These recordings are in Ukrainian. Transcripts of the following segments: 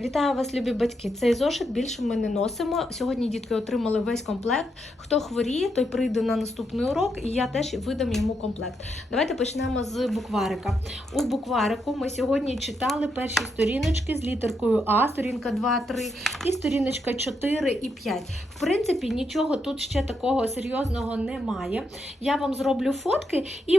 Вітаю вас, любі батьки. Цей зошит більше ми не носимо. Сьогодні дітки отримали весь комплект. Хто хворіє, той прийде на наступний урок, і я теж видам йому комплект. Давайте почнемо з букварика. У букварику ми сьогодні читали перші сторіночки з літеркою А, сторінка 2, 3 і сторіночка 4 і 5. В принципі, нічого тут ще такого серйозного немає. Я вам зроблю фотки і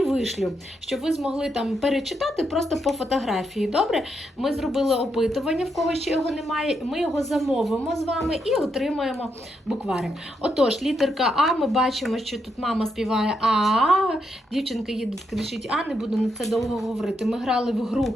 вишлю, щоб ви змогли там перечитати просто по фотографії. Добре? Ми зробили опитування, в кого ще його немає. Ми його замовимо з вами і отримаємо букварик. Отож, літерка А. Ми бачимо, що тут мама співає А. Дівчинка їде, кричить А. Не буду на це довго говорити. Ми грали в гру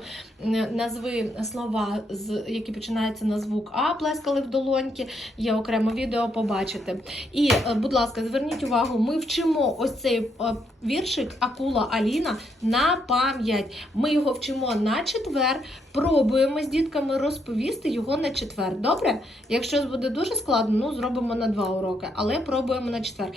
назви слова, які починаються на звук А, плескали в долоньки. Є окремо відео, побачите. І, е, будь ласка, зверніть увагу, ми вчимо ось цей е, віршик Акула Аліна на пам'ять. Ми його вчимо на четвер. Пробуємо з дітками розповісти його на четвер. Добре? Якщо буде дуже складно, ну зробимо на два уроки, але пробуємо на четвер.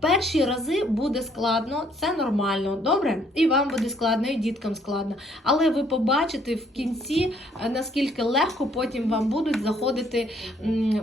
Перші рази буде складно, це нормально, добре? І вам буде складно, і діткам складно. Але ви побачите в кінці, е, наскільки легко потім вам будуть заходити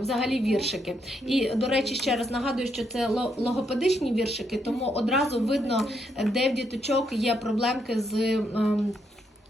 взагалі віршики. І, до речі, ще раз нагадую, що це ло- логопедичні віршики, тому одразу видно, е, де в діточок є проблемки з.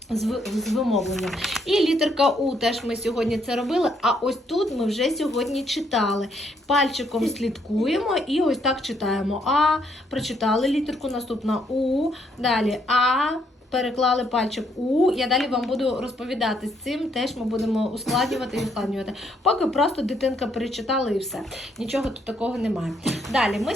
З з вимовленням. І літерка У теж ми сьогодні це робили. А ось тут ми вже сьогодні читали. Пальчиком слідкуємо і ось так читаємо. А, прочитали літерку, наступна У. Далі А. Переклали пальчик У. Я далі вам буду розповідати з цим. Теж ми будемо ускладнювати і ускладнювати. Поки просто дитинка перечитала і все. Нічого тут такого немає. Далі ми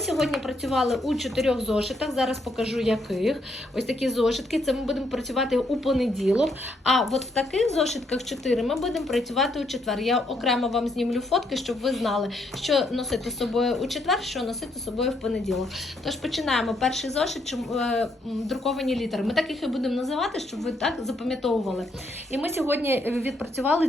сьогодні працювали у чотирьох зошитах. Зараз покажу яких. Ось такі зошитки. Це ми будемо працювати у понеділок. А от в таких зошитках 4 ми будемо працювати у четвер. Я окремо вам знімлю фотки, щоб ви знали, що носити з собою у четвер, що носити з собою в понеділок. Тож починаємо. Перший зошит е, друковані літери. Ми так їх і будемо називати, щоб ви так запам'ятовували. І ми сьогодні відпрацювали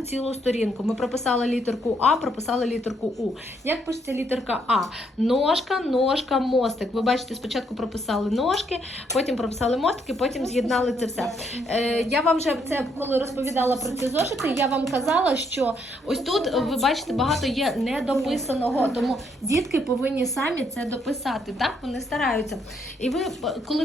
цілу сторінку. Ми прописали літерку А, прописали літерку У. Як пишеться літерка А? Ножка, ножка, мостик. Ви бачите, спочатку прописали ножки, потім прописали мостики, потім з'єднали це все. Е, я вам вже це коли розповідала про ці зошити, я вам казала, що ось тут ви бачите, багато є недописаного, тому дітки повинні самі це дописати. Так вони стараються. І ви, коли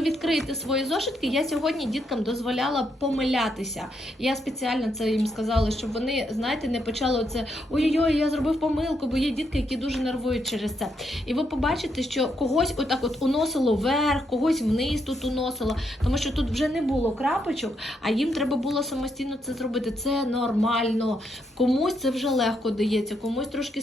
відкриєте свої зошитки, я сьогодні діткам дозволяла помилятися. Я спеціально це їм сказала, щоб вони, знаєте, не почали оце ой-ой-ой, я зробив помилку, бо є дітки, які дуже нервують через це. І ви побачите, що когось отак от уносило вверх, когось вниз тут уносило, тому що тут вже не було крапочок, а їм треба було самостійно це зробити. Це нормально. Комусь це вже легко дається, комусь трошки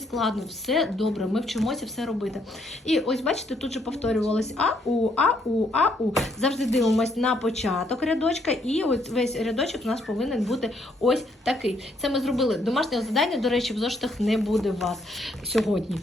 складно. Все добре, ми вчимося все робити. І ось бачите, тут же повторювалось а у, а у, а у. Завжди дивимось на початок рядочка, і ось весь рядочок у нас повинен бути ось такий. Це ми зробили домашнє завдання. До речі, в зошитах не буде у вас сьогодні.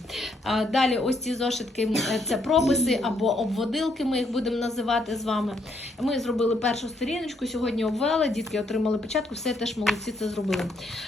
А, далі, ось ці зошитки е, це прописи або обводилки. Ми їх будемо називати з вами. Ми зробили першу сторіночку, сьогодні обвели, дітки отримали початку, все теж молодці це зробили.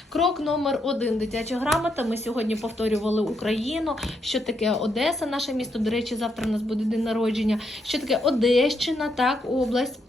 Крок номер один дитяча грамота. Ми сьогодні повторювали Україну. Що таке Одеса, наше місто. До речі, завтра у нас буде день народження. Що таке Одещина, так, область.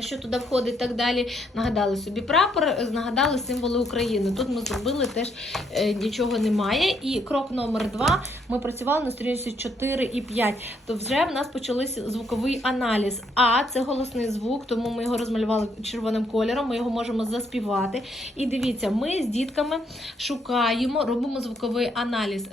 Що туди входить і так далі. Нагадали собі прапор, е, нагадали символи України. Тут ми зробили теж е, нічого немає. І крок номер два. Ми працювали на сторінці 4 і 5. То вже в нас почався звуковий аналіз. А це голосний звук, тому ми його розмалювали червоним кольором. Ми його можемо заспівати. І дивіться, ми з дітками шукаємо, робимо звуковий аналіз.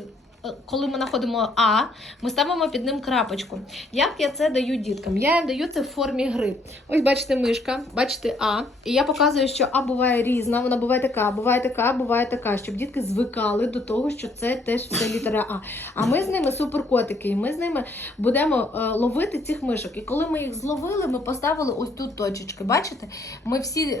Е, Коли ми знаходимо А, ми ставимо під ним крапочку. Як я це даю діткам? Я їм даю це в формі гри. Ось бачите мишка, бачите А. І я показую, що А буває різна, вона буває така, буває така, буває така, щоб дітки звикали до того, що це теж все літера А. А ми з ними суперкотики, і ми з ними будемо е, ловити цих мишок. І коли ми їх зловили, ми поставили ось тут точечки. Бачите? Ми всі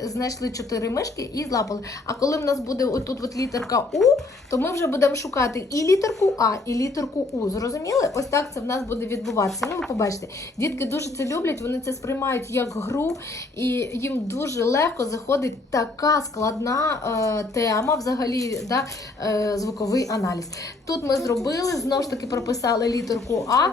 знайшли чотири мишки і злапали. А коли в нас буде отут от літерка У, то ми вже будемо шукати і літерку А і літерку У. Зрозуміли? Ось так це в нас буде відбуватися. Ну, ви побачите, дітки дуже це люблять, вони це сприймають як гру, і їм дуже легко заходить така складна е, тема, взагалі, да, е, звуковий аналіз. Тут ми зробили, знову ж таки прописали літерку А,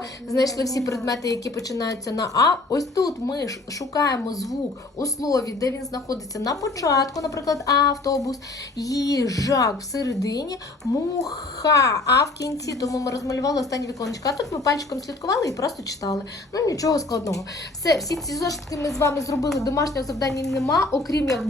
знайшли всі предмети, які починаються на А. Ось тут ми шукаємо звук у слові, де він знаходиться на початку, наприклад, автобус, їжак всередині, муха, а в кінці. Тому ми розмалювали останнє віконечко. А тут ми пальчиком слідкували і просто читали. Ну нічого складного. Все, всі ці зошитки ми з вами зробили. Домашнього завдання нема, окрім як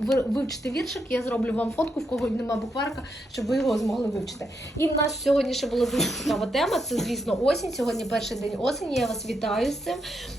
ви- вивчити віршик. Я зроблю вам фотку, в кого нема букварика, щоб ви його змогли вивчити. І в нас сьогодні ще була дуже цікава тема. Це, звісно, осінь. Сьогодні перший день осені. Я вас вітаю з цим.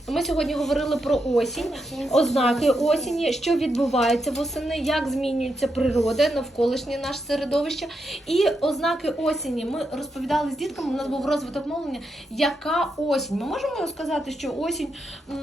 Ми сьогодні говорили про осінь, ознаки осені, що відбувається восени, як змінюється природа, навколишнє наше середовище. І ознаки осені. Ми розповідали з дітками. У нас був розвиток мовлення. Яка осінь? Ми можемо сказати, що осінь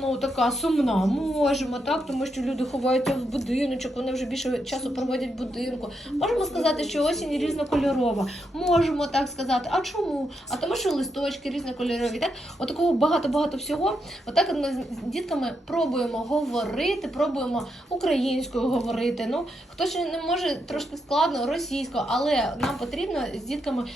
ну така сумна. Можемо, так, тому що люди ховаються в будиночок, вони вже більше часу проводять в будинку. Можемо сказати, що осінь різнокольорова. Можемо так сказати. А чому? А тому, що листочки різнокольорові. Так, отакого багато-багато всього. Отак ми з дітками пробуємо говорити, пробуємо українською говорити. Ну хто ще не може трошки складно російською, але нам потрібно з дітками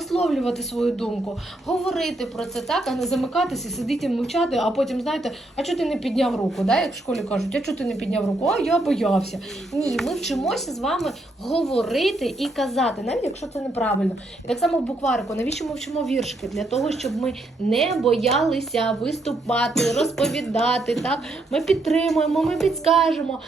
висловлювати свою думку, говорити про це так, а не замикатися, сидіти мовчати, а потім знаєте, а чого ти не підняв руку? Да? Як в школі кажуть, а чого ти не підняв руку? А я боявся. Ні, ми вчимося з вами говорити і казати, навіть якщо це неправильно. І так само в букварику, навіщо ми вчимо віршики? Для того, щоб ми не боялися виступати, розповідати. Так, ми підтримуємо, ми підскажемо.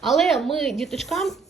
Але ми діточкам.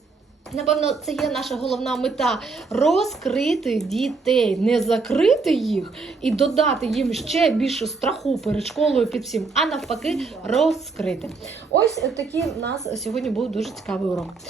Напевно, це є наша головна мета розкрити дітей, не закрити їх і додати їм ще більше страху перед школою під всім, а навпаки, розкрити. Ось такий у нас сьогодні був дуже цікавий урок.